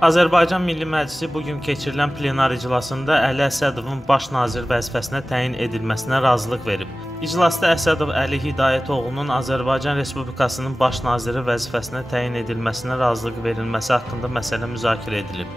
Azərbaycan Milli Məclisi bu gün keçirilən plenar iclasında Əli Əsədovun baş nazir vəzifəsinə təyin edilməsinə razılıq verib. İclasda Əsədov Əli Hidayətoğlunun Azərbaycan Respublikasının baş naziri vəzifəsinə təyin edilməsinə razılıq verilməsi haqqında məsələ müzakirə edilib.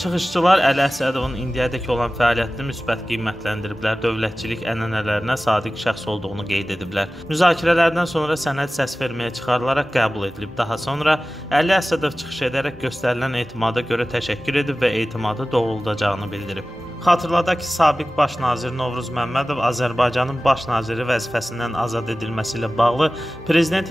Çıxışçılar Əli Əsədovun indiyədək olan fəaliyyətini müsbət qiymətləndiriblər, dövlətçilik ənənələrinə sadiq şəxs olduğunu qeyd ediblər. Müzakirələrdən sonra sənəd səs verməyə çıxarılaraq qəbul edilib. Daha sonra Əli Əsədov çıxış edərək göstərilən etimada görə təşəkkür edib və etimadı doğruldacağını bildirib. Xatırladaq ki, sabiq baş nazir Novruz Məmmədov Azərbaycanın baş naziri vəzifəsindən azad edilməsi ilə bağlı prezident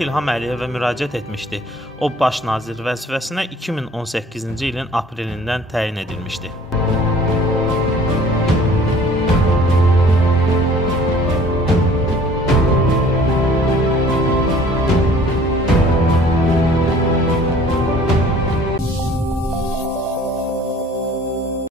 İlham Əliyevə müraciət etmişdi. O baş nazir vəzifəsinə 2018-ci ilin aprelindən təyin edilmişdi.